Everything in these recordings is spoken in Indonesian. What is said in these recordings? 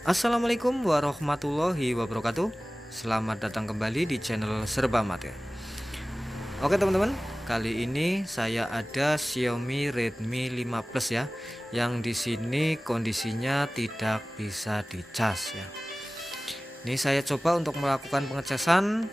Assalamualaikum warahmatullahi wabarakatuh. Selamat datang kembali di channel Serba Mate Oke teman-teman Kali ini saya ada Xiaomi Redmi 5 Plus ya Yang di sini kondisinya tidak bisa dicas ya. Ini saya coba untuk melakukan pengecasan.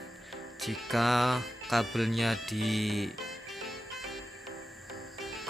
Jika kabelnya di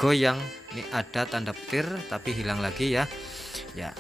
goyang ini ada tanda petir tapi hilang lagi ya. Ya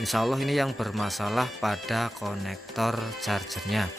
Insya Allah ini yang bermasalah pada konektor chargernya.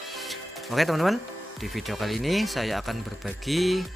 Oke teman-teman di video kali ini saya akan berbagi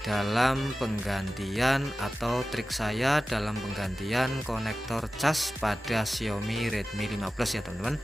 dalam penggantian atau trik saya dalam penggantian konektor cas pada Xiaomi Redmi 5 Plus ya teman-teman.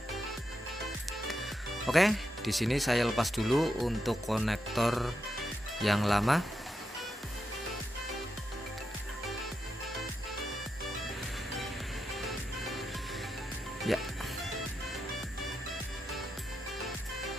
Oke di sini saya lepas dulu untuk konektor yang lama ya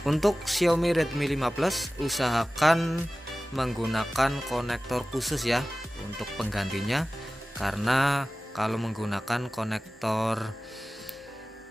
untuk Xiaomi Redmi 5 Plus usahakan menggunakan konektor khusus ya untuk penggantinya karena kalau menggunakan konektor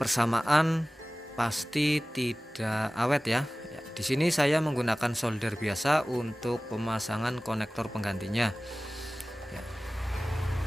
persamaan pasti tidak awet ya. ya di sini saya menggunakan solder biasa untuk pemasangan konektor penggantinya. Ya.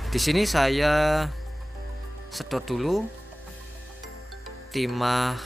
Di sini saya sedot dulu timah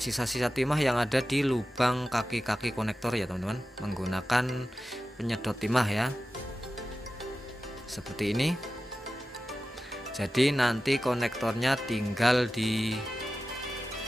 sisa-sisa timah yang ada di lubang kaki-kaki konektor ya teman-teman. Menggunakan penyedot timah ya. Seperti ini. Jadi nanti konektornya tinggal di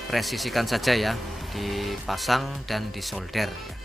presisikan saja ya. Dipasang dan disolder ya.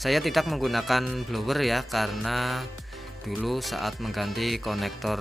saya tidak menggunakan blower ya karena dulu saat mengganti konektor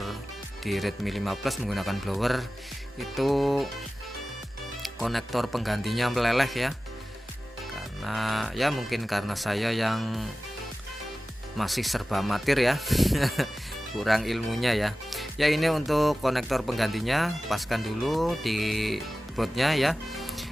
di Redmi 5 Plus menggunakan blower itu konektor penggantinya meleleh ya. Karena ya mungkin karena saya yang masih serba amatir ya. Kurang ilmunya ya. Ya ini untuk konektor penggantinya paskan dulu di botnya ya.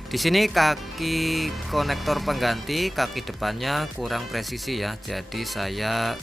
Di sini kaki konektor pengganti kaki depannya kurang presisi ya. Jadi saya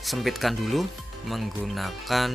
sempitkan dulu menggunakan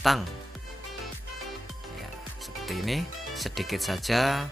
tang seperti ini sedikit saja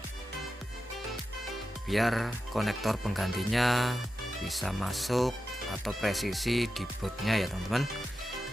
biar konektor penggantinya bisa masuk atau presisi di bootnya ya teman-teman.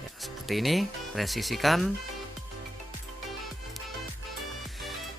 Ya, seperti ini presisikan.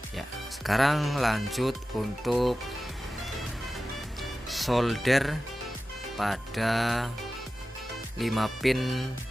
Ya sekarang lanjut untuk solder pada 5 pin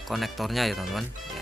konektornya ya teman-teman. Ya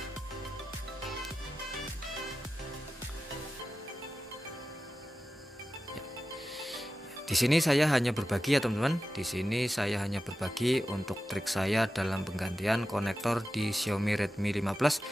Di sini saya hanya berbagi ya teman-teman. Di sini saya hanya berbagi untuk trik saya dalam penggantian konektor di Xiaomi Redmi 5 Plus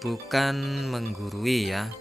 bukan menggurui ya.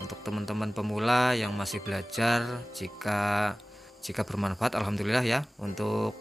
Untuk teman-teman pemula yang masih belajar jika jika bermanfaat alhamdulillah ya. Untuk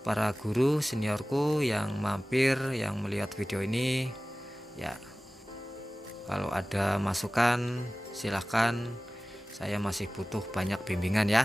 para guru seniorku yang mampir yang melihat video ini ya. Kalau ada masukan silahkan saya masih butuh banyak bimbingan ya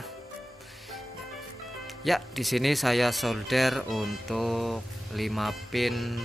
Ya, di sini saya solder untuk 5 pin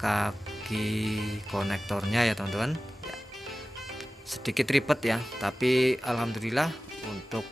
kaki konektornya ya, teman-teman. Ya. Sedikit ribet ya, tapi alhamdulillah untuk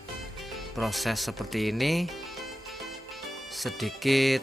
proses seperti ini sedikit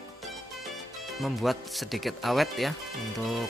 membuat sedikit awet ya untuk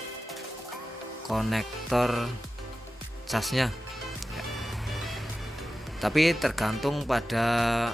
konektor casnya. Ya. Tapi tergantung pada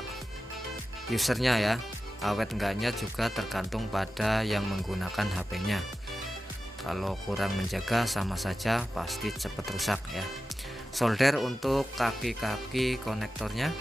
usernya ya. Awet enggaknya juga tergantung pada yang menggunakan HP-nya kalau kurang menjaga sama saja pasti cepat rusak ya. Solder untuk kaki-kaki konektornya.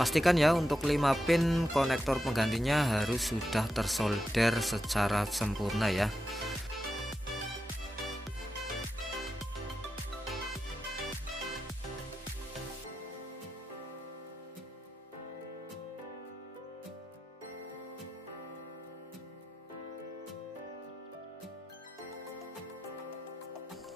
Pastikan ya untuk 5 pin konektor penggantinya harus sudah tersolder secara sempurna ya ya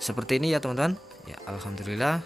seperti ini ya teman-teman. Ya Alhamdulillah.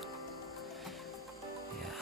Ya,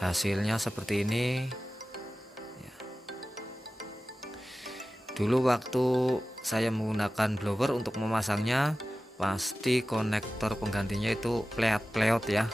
hasilnya seperti ini. Ya. dulu waktu saya menggunakan blower untuk memasangnya pasti konektor penggantinya itu pleot-pleot ya.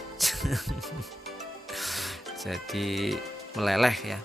Jadi meleleh ya.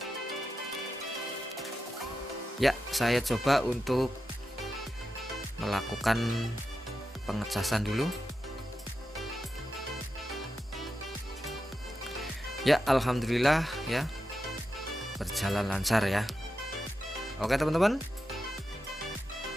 Ya saya coba untuk melakukan pengecasan dulu. Ya Alhamdulillah ya. Berjalan lancar ya. Oke teman-teman.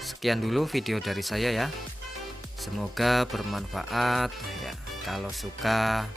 Sekian dulu video dari saya ya. Semoga bermanfaat ya. Kalau suka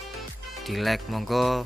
di like monggo.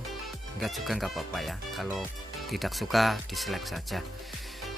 Enggak juga enggak apa-apa ya. Kalau tidak suka dislike saja.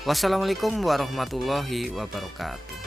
Wassalamualaikum warahmatullahi wabarakatuh